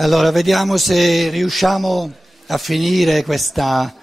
Allora, vediamo se riusciamo a finire questa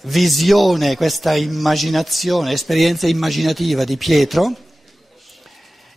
visione, questa immaginazione, esperienza immaginativa di Pietro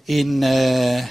in eh,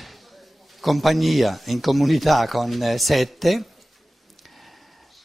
compagnia, in comunità con eh, sette,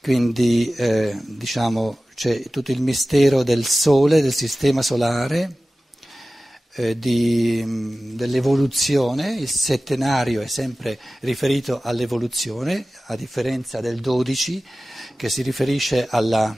quindi eh, diciamo c'è tutto il mistero del Sole, del sistema solare di, mm, dell'evoluzione, il settenario è sempre riferito all'evoluzione, a differenza del 12 che si riferisce alla,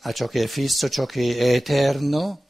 a ciò che è fisso, ciò che è eterno.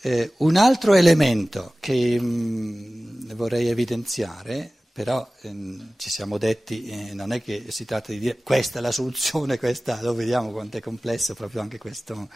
Eh, un altro elemento che mh, mm, vorrei evidenziare, però ehm, ci siamo detti, eh, non è che si tratta di dire questa è la soluzione, questa lo vediamo quanto è complesso proprio anche questo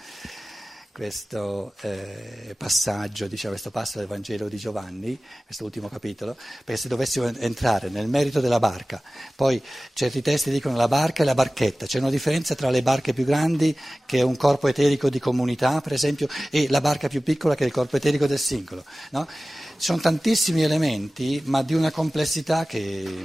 questo eh, passaggio, diciamo, questo passo del Vangelo di Giovanni, questo ultimo capitolo, perché se dovessimo entrare nel merito della barca, poi certi testi dicono la barca e la barchetta, c'è una differenza tra le barche più grandi, che è un corpo eterico di comunità, per esempio, e la barca più piccola, che è il corpo eterico del singolo. No? Ci sono tantissimi elementi, ma di una complessità che,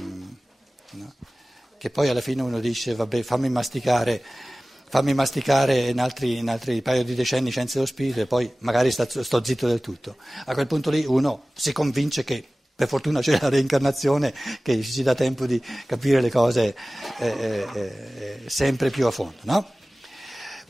no? che poi alla fine uno dice, vabbè, fammi masticare fammi masticare in altri, in altri paio di decenni scienze dello spirito e poi magari sto, sto zitto del tutto. A quel punto lì uno si convince che per fortuna c'è la reincarnazione che ci dà tempo di capire le cose eh, eh, eh, sempre più a fondo. No?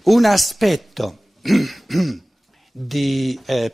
Un aspetto di, eh,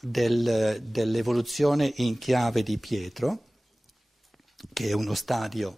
del, dell'evoluzione in chiave di Pietro, che è uno stadio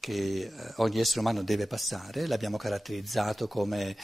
che eh, ogni essere umano deve passare, l'abbiamo caratterizzato come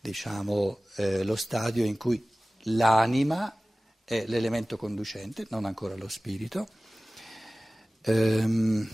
diciamo, eh, lo stadio in cui l'anima è l'elemento conducente, non ancora lo spirito, ehm,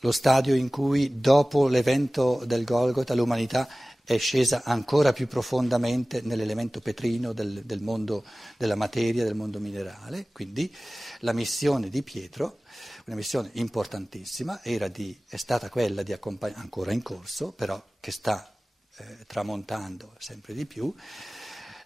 lo stadio in cui dopo l'evento del Golgota l'umanità è scesa ancora più profondamente nell'elemento petrino del, del mondo della materia, del mondo minerale, quindi la missione di Pietro una missione importantissima, di, è stata quella di accompagnare, ancora in corso, però che sta eh, tramontando sempre di più,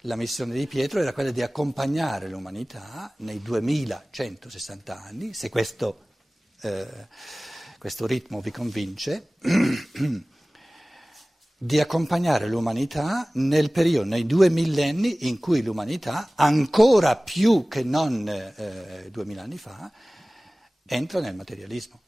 la missione di Pietro era quella di accompagnare l'umanità nei 2160 anni, se questo, eh, questo ritmo vi convince, di accompagnare l'umanità nel periodo, nei due millenni in cui l'umanità, ancora più che non eh, duemila anni fa, entra nel materialismo.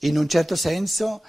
In un certo senso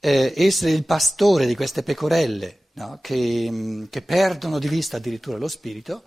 eh, essere il pastore di queste pecorelle no, che, mm, che, perdono di vista addirittura lo spirito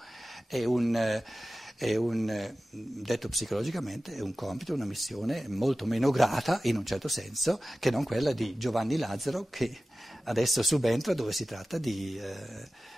è un, eh, è un, eh, detto psicologicamente, è un compito, una missione molto meno grata in un certo senso che non quella di Giovanni Lazzaro che adesso subentra dove si tratta di... Eh,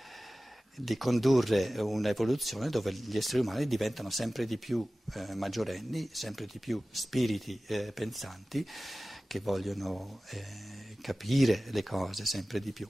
di condurre un'evoluzione dove gli esseri umani diventano sempre di più eh, maggiorenni, sempre di più spiriti eh, pensanti che vogliono eh, capire le cose sempre di più.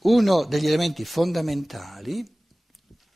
Uno degli elementi fondamentali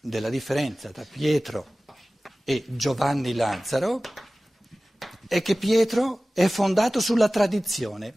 della differenza tra Pietro e Giovanni Lazzaro è che Pietro è fondato sulla tradizione.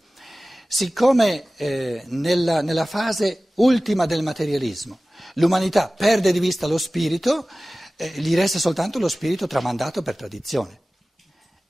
Siccome eh, nella, nella fase ultima del materialismo l'umanità perde di vista lo spirito, eh, gli resta soltanto lo spirito tramandato per tradizione.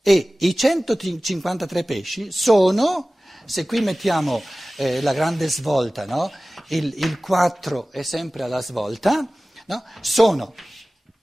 E i 153 pesci sono, se qui mettiamo eh, la grande svolta, no? il, il, 4 è sempre alla svolta, no? sono,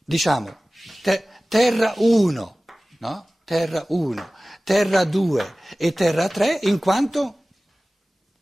diciamo, te, terra 1, no? terra 1, terra 2 e terra 3 in quanto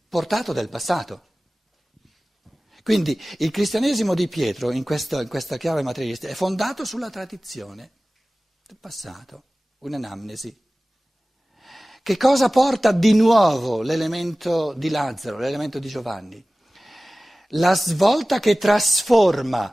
portato del passato. Quindi il cristianesimo di Pietro, in, questo, in questa chiave materialista, è fondato sulla tradizione del passato, un'anamnesi. Che cosa porta di nuovo l'elemento di Lazzaro, l'elemento di Giovanni? La svolta che trasforma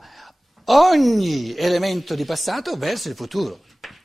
ogni elemento di passato verso il futuro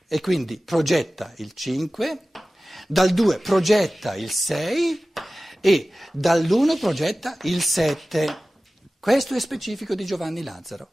e quindi progetta il 5, dal 2 progetta il 6 e dall'1 progetta il 7. Questo è specifico di Giovanni Lazzaro.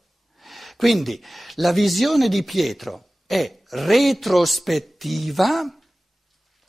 Quindi la visione di Pietro è retrospettiva,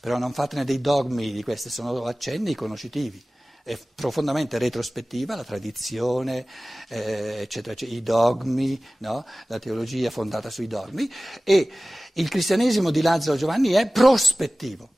però non fatene dei dogmi di questi, sono accenni conoscitivi. è profondamente retrospettiva, la tradizione, eh, eccetera, eccetera, i dogmi, no? la teologia fondata sui dogmi, e il cristianesimo di Lazzaro Giovanni è prospettivo,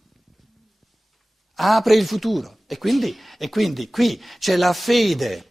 apre il futuro, e quindi, e quindi qui c'è la fede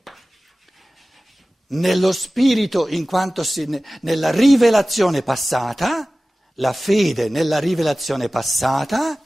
nello spirito in quanto si, nella rivelazione passata, la fede nella rivelazione passata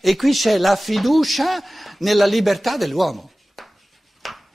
e qui c'è la fiducia nella libertà dell'uomo.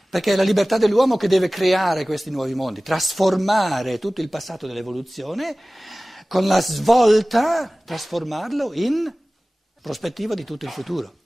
Perché è la libertà dell'uomo che deve creare questi nuovi mondi, trasformare tutto il passato dell'evoluzione con la svolta, trasformarlo in prospettiva di tutto il futuro.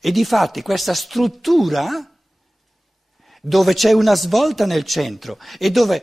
E di fatti questa struttura dove c'è una svolta nel centro e dove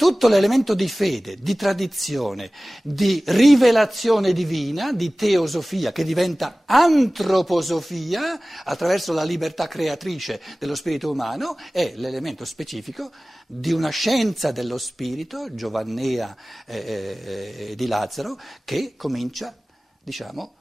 tutto l'elemento di fede, di tradizione, di rivelazione divina, di teosofia che diventa antroposofia attraverso la libertà creatrice dello spirito umano, è l'elemento specifico di una scienza dello spirito, giovannea eh, eh, di Lazzaro, che comincia, diciamo,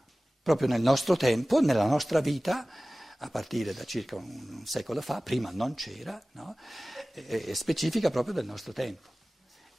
proprio nel nostro tempo, nella nostra vita, a partire da circa un, secolo fa, prima non c'era, no? è specifica proprio del nostro tempo.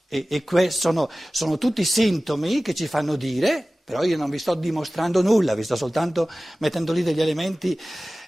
E, e questi sono, sono tutti sintomi che ci fanno dire, però io non vi sto dimostrando nulla, vi sto soltanto mettendo lì degli elementi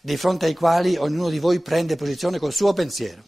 di fronte ai quali ognuno di voi prende posizione col suo pensiero.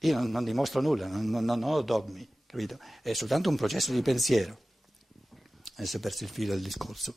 Io non, non dimostro nulla, non, non, non, ho dogmi, capito? È soltanto un processo di pensiero. Adesso ho perso il filo del discorso.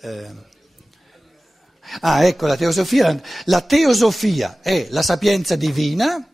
Eh. Ah, ecco la teosofia. La teosofia è la sapienza divina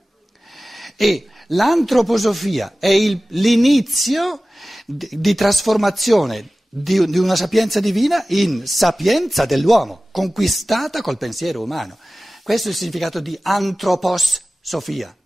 e l'antroposofia è il, l'inizio di, di trasformazione di, di, una sapienza divina in sapienza dell'uomo, conquistata col pensiero umano. Questo è il significato di antropos sofia.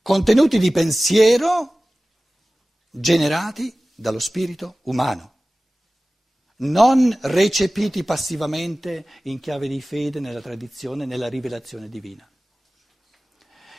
Contenuti di pensiero generati dallo spirito umano non recepiti passivamente in chiave di fede nella tradizione, nella rivelazione divina.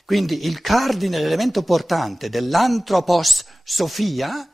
Quindi il cardine, l'elemento portante dell'antropos sofia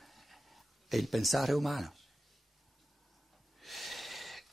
è il pensare umano.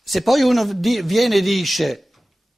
Se poi uno viene e dice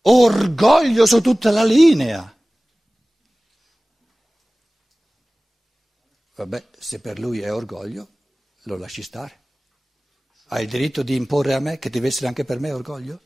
orgoglio su tutta la linea, vabbè, se per lui è orgoglio, lo lasci stare. Hai il diritto di imporre a me che deve essere anche per me orgoglio?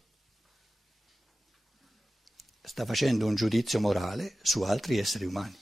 Sta facendo un giudizio morale su altri esseri umani.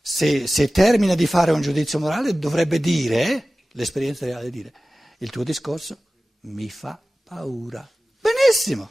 Se, se termina di fare un giudizio morale dovrebbe dire, l'esperienza reale dire, il tuo discorso mi fa paura. Benissimo,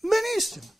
benissimo.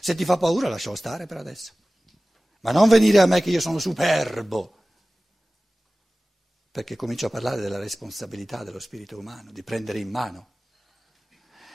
Se ti fa paura lascialo stare per adesso. Ma non venire a me che io sono superbo perché comincio a parlare della responsabilità dello spirito umano, di prendere in mano.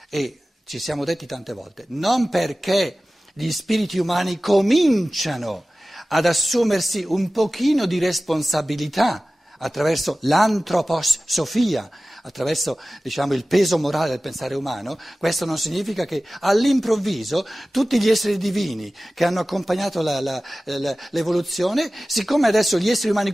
E ci siamo detti tante volte, non perché gli spiriti umani cominciano ad assumersi un pochino di responsabilità attraverso l'antropos sofia, attraverso diciamo, il peso morale del pensare umano, questo non significa che all'improvviso tutti gli esseri divini che hanno accompagnato la, la, la, l'evoluzione, siccome adesso gli esseri umani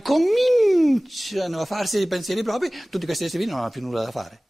cominciano a farsi dei pensieri propri, tutti questi esseri divini non hanno più nulla da fare.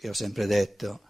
Io ho sempre detto,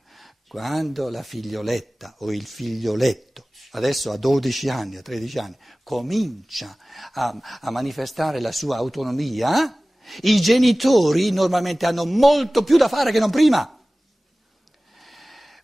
quando la figlioletta o il figlioletto, adesso a 12 anni, a 13 anni, comincia a, a manifestare la sua autonomia, i genitori normalmente hanno molto più da fare che non prima.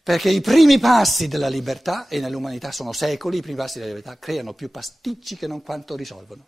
Perché i primi passi della libertà, e nell'umanità sono secoli, i primi passi della libertà creano più pasticci che non quanto risolvono.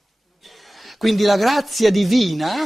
Quindi la grazia divina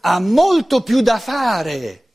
ha molto più da fare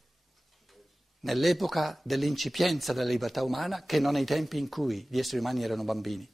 nell'epoca dell'incipienza della libertà umana che non nei tempi in cui gli esseri umani erano bambini.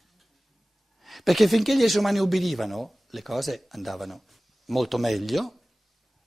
Perché finché gli esseri umani ubbidivano, le cose andavano molto meglio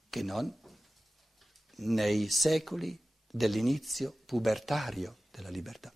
che non nei secoli dell'inizio pubertario della libertà.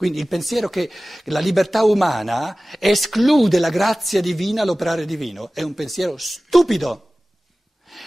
Quindi il pensiero che la libertà umana esclude la grazia divina, l'operare divino, è un pensiero stupido.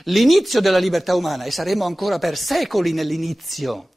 L'inizio della libertà umana, e saremo ancora per secoli nell'inizio,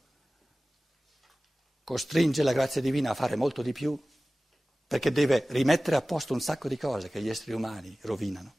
costringe la grazia divina a fare molto di più, perché deve rimettere a posto un sacco di cose che gli esseri umani rovinano.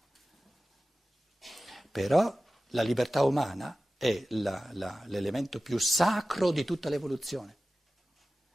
Però la libertà umana è la, la, l'elemento più sacro di tutta l'evoluzione.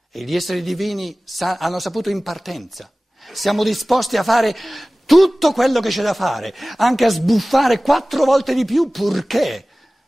E gli esseri divini sa, hanno saputo in partenza. Siamo disposti a fare tutto quello che c'è da fare, anche a sbuffare quattro volte di più, purché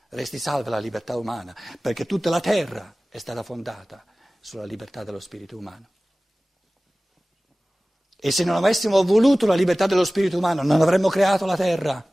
resti salva la libertà umana, perché tutta la terra è stata fondata sulla libertà dello spirito umano. E se non avessimo voluto la libertà dello spirito umano, non avremmo creato la terra.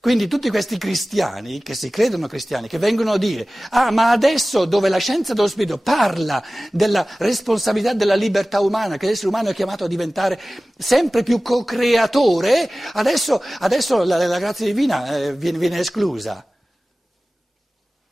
Quindi tutti questi cristiani, che si credono cristiani, che vengono a dire, ah ma adesso dove la scienza dello spirito parla della responsabilità della libertà umana, che l'essere umano è chiamato a diventare sempre più co-creatore, adesso, adesso la, la, grazia divina eh, viene, viene esclusa.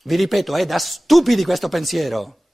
Vi ripeto, è da stupidi questo pensiero.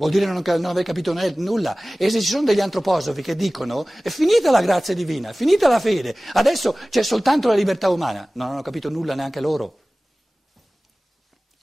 Vuol dire non, non aver capito nulla. E se ci sono degli antroposofi che dicono è finita la grazia divina, è finita la fede, adesso c'è soltanto la libertà umana, non hanno capito nulla neanche loro.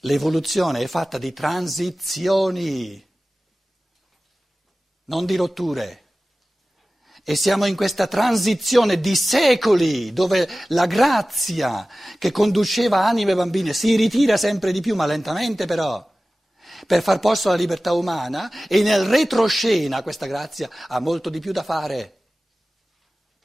L'evoluzione è fatta di transizioni, non di rotture. E siamo in questa transizione di secoli dove la grazia che conduceva anime e bambine si ritira sempre di più, ma lentamente però per far posto alla libertà umana e nel retroscena questa grazia ha molto di più da fare.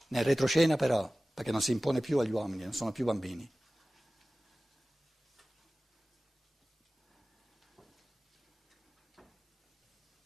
Nel retroscena però, perché non si impone più agli uomini, non sono più bambini.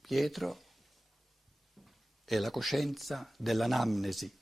Pietro è la coscienza dell'anamnesi.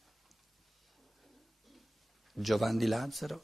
Giovanni Lazzaro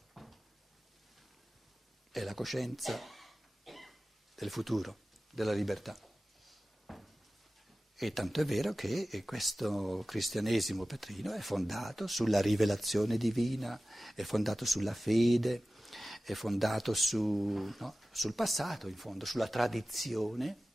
è la coscienza del futuro della libertà. E tanto è vero che questo cristianesimo petrino è fondato sulla rivelazione divina, è fondato sulla fede, è fondato su, no, sul passato, in fondo, sulla tradizione.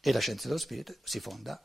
E la scienza dello spirito si fonda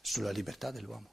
sulla libertà dell'uomo,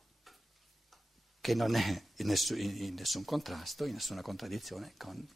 che non è in nessun, in nessun contrasto, in nessuna contraddizione con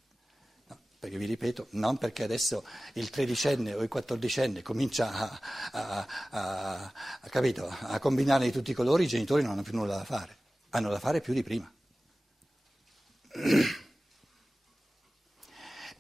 perché vi ripeto, non perché adesso il tredicenne o il quattordicenne comincia a, a, a, a, combinare di tutti i colori, i genitori non hanno più nulla da fare, hanno da fare più di prima.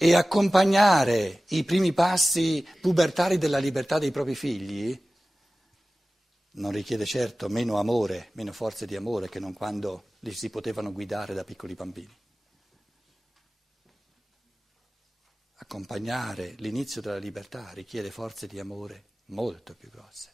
E accompagnare i primi passi pubertari della libertà dei propri figli non richiede certo meno amore, meno forze di amore che non quando li si potevano guidare da piccoli bambini. Accompagnare l'inizio della libertà richiede forze di amore molto più grosse.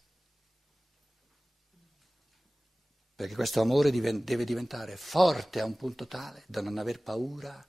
Perché questo amore deve diventare forte a un punto tale da non aver paura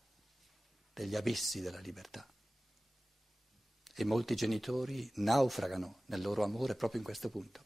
degli abissi della libertà. E molti genitori naufragano nel loro amore proprio in questo punto.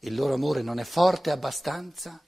Il loro amore non è forte abbastanza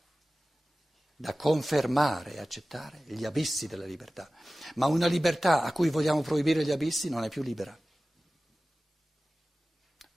da confermare e accettare gli abissi della libertà. Ma una libertà a cui vogliamo proibire gli abissi non è più libera.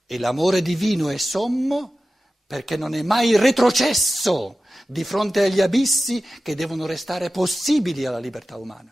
E l'amore divino è sommo perché non è mai retrocesso di fronte agli abissi che devono restare possibili alla libertà umana,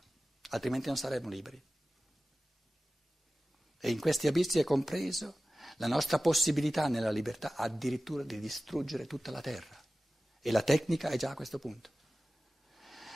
altrimenti non saremmo liberi. E in questi abissi è compreso la nostra possibilità nella libertà addirittura di distruggere tutta la terra. E la tecnica è già a questo punto.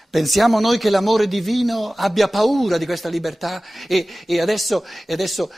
Pensiamo noi che l'amore divino abbia paura di questa libertà e, e adesso, adesso,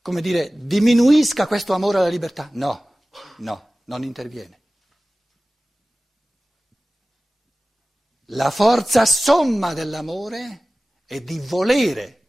come dire, diminuisca questo amore alla libertà? No, no, non interviene. La forza somma dell'amore è di volere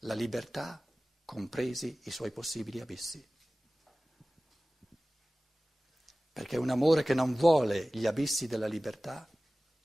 la libertà, compresi i suoi possibili abissi. Perché un amore che non vuole gli abissi della libertà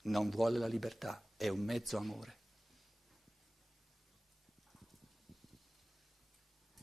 non vuole la libertà, è un mezzo amore.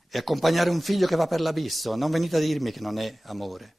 E accompagnare un figlio che va per l'abisso, non venite a dirmi che non è amore.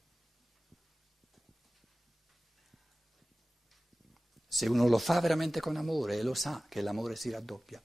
Se uno lo fa veramente con amore e lo sa che l'amore si raddoppia,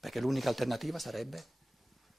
perché l'unica alternativa sarebbe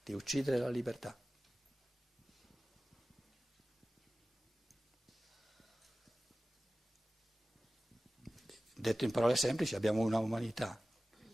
di uccidere la libertà. Detto in parole semplici, abbiamo una umanità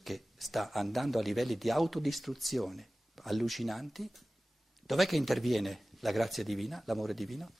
che sta andando a livelli di autodistruzione allucinanti. Dov'è che interviene la grazia divina, l'amore divino?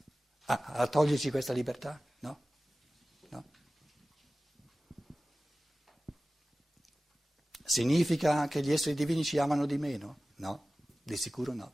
Ah, a toglierci questa libertà? No? no? Significa che gli esseri divini ci amano di meno? No, di sicuro no.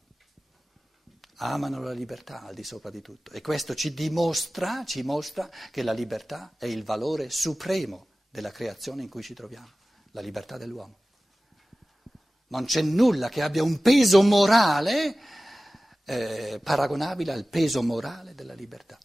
Amano la libertà al di sopra di tutto e questo ci dimostra, ci mostra che la libertà è il valore supremo della creazione in cui ci troviamo, la libertà dell'uomo. Non c'è nulla che abbia un peso morale eh, paragonabile al peso morale della libertà.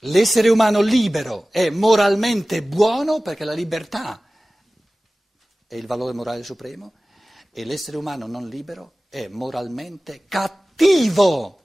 L'essere umano libero è moralmente buono perché la libertà è il valore morale supremo e l'essere umano non libero è moralmente cattivo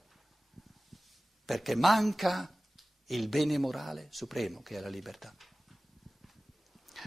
perché manca il bene morale supremo che è la libertà.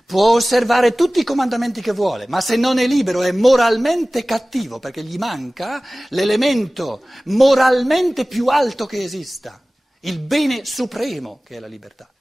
Può osservare tutti i comandamenti che vuole, ma se non è libero è moralmente cattivo perché gli manca l'elemento moralmente più alto che esista il bene supremo che è la libertà.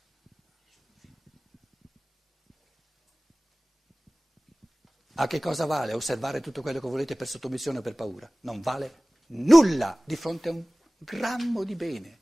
A che cosa vale osservare tutto quello che volete per sottomissione o per paura? Non vale nulla di fronte a un grammo di bene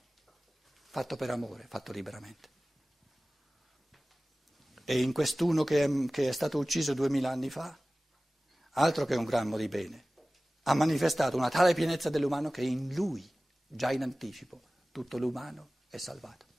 fatto per amore, fatto liberamente. E in quest'uno che è, che è stato ucciso duemila anni fa, altro che un grammo di bene, ha manifestato una tale pienezza dell'umano che in lui, già in anticipo, tutto l'umano è salvato.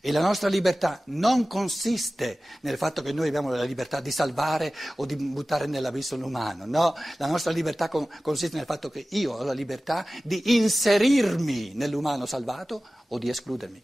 E la nostra libertà non consiste nel fatto che noi abbiamo la libertà di salvare o di buttare nell'abisso l'umano, no, la nostra libertà consiste nel fatto che io ho la libertà di inserirmi nell'umano salvato o di escludermi.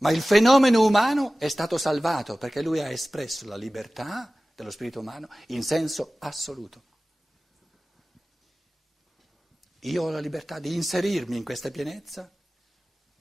Ma il fenomeno umano è stato salvato perché lui ha espresso la libertà dello spirito umano in senso assoluto. Io ho la libertà di inserirmi in questa pienezza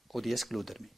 o di escludermi.